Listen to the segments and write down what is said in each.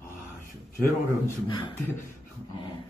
아, 제일 어려운 질문 같아. 어,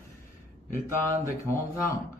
일단 내 경험상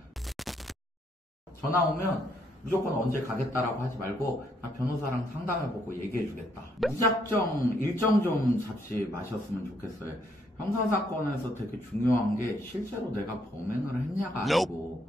전화 오면 무조건 언제 가겠다라고 하지 말고 나 변호사랑 상담해보고 얘기해주겠다. 무작정 일정 좀 잡지 마셨으면 좋겠어요. 형사 사건에서 되게 중요한 게 실제로 내가 범행을 했냐가 아니고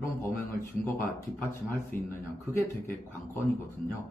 그런 범행을 증거가 뒷받침할 수 있느냐. 그게 되게 관건이거든요.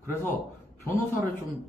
그래서 변호사를 좀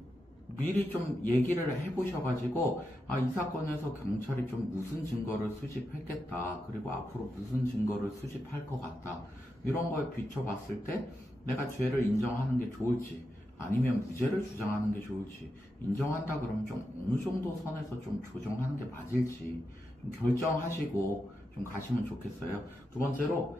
미리 좀 얘기를 해보셔가지고 아 이 사건에서 경찰이 좀 무슨 증거를 수집했겠다. 그리고 앞으로 무슨 증거를 수집할 것 같다. 이런 거에 비춰봤을 때 내가 죄를 인정하는 게 좋을지 아니면 무죄를 주장하는 게 좋을지 인정한다 그러면 좀 어느 정도 선에서 좀 조정하는 게 맞을지 좀 결정하시고 좀 가시면 좋겠어요. 두 번째로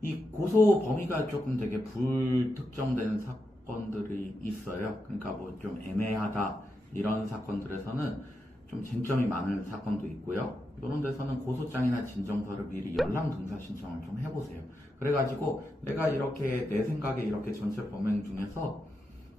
이 고소 범위가 조금 되게 불특정된 사건들이 있어요. 그러니까 뭐 좀 애매하다 이런 사건들에서는 좀 쟁점이 많은 사건도 있고요. 이런 데서는 고소장이나 진정서를 미리 연락 등사 신청을 좀 해보세요. 그래가지고 내가 이렇게 내 생각에 이렇게 전체 범행 중에서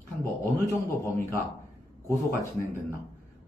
한 뭐 어느 정도 범위가 고소가 진행됐나.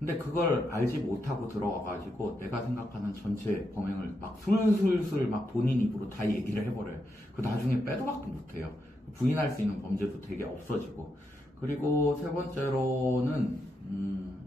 근데 그걸 알지 못하고 들어가가지고 내가 생각하는 전체 범행을 막 술술술 막 본인 입으로 다 얘기를 해버려요. 그 나중에 빼도 박도 못해요. 부인할 수 있는 범죄도 되게 없어지고. 그리고 세 번째로는, 음,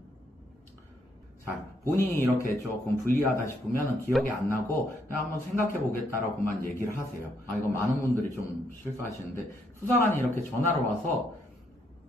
자, 본인이 이렇게 조금 불리하다 싶으면 기억이 안 나고 그냥 한번 생각해 보겠다라고만 얘기를 하세요. 아, 이거 많은 분들이 좀 실수하시는데 수사관이 이렇게 전화를 와서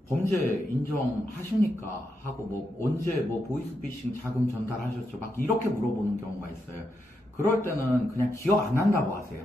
범죄 인정하십니까? 하고 뭐 언제 뭐 보이스피싱 자금 전달하셨죠? 막 이렇게 물어보는 경우가 있어요. 그럴 때는 그냥 기억 안 난다고 하세요.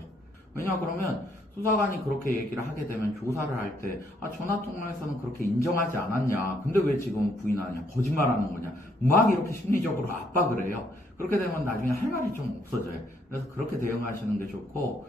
왜냐 그러면 수사관이 그렇게 얘기를 하게 되면 조사를 할 때 아, 전화 통화에서는 그렇게 인정하지 않았냐. 근데 왜 지금 부인하냐? 거짓말하는 거냐? 막 이렇게 심리적으로 압박을 해요. 그렇게 되면 나중에 할 말이 좀 없어져요. 그래서 그렇게 대응하시는 게 좋고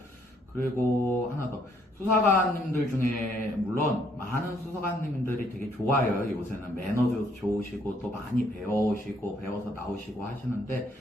그리고 하나 더 수사관님들 중에 물론 많은 수사관님들이 되게 좋아요. 요새는 매너도 좋으시고 또 많이 배우시고 배워서 나오시고 하시는데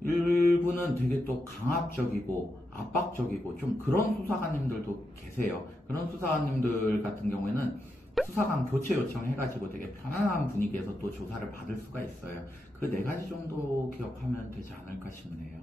일부는 되게 또 강압적이고 압박적이고 좀 그런 수사관님들도 계세요. 그런 수사관님들 같은 경우에는 수사관 교체 요청해가지고 되게 편안한 분위기에서 또 조사를 받을 수가 있어요. 그 네 가지 정도 기억하면 되지 않을까 싶네요.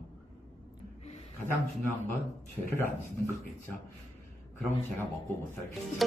가장 중요한 건 죄를 안 짓는 거겠죠. 그러면 제가 먹고 못 살겠죠.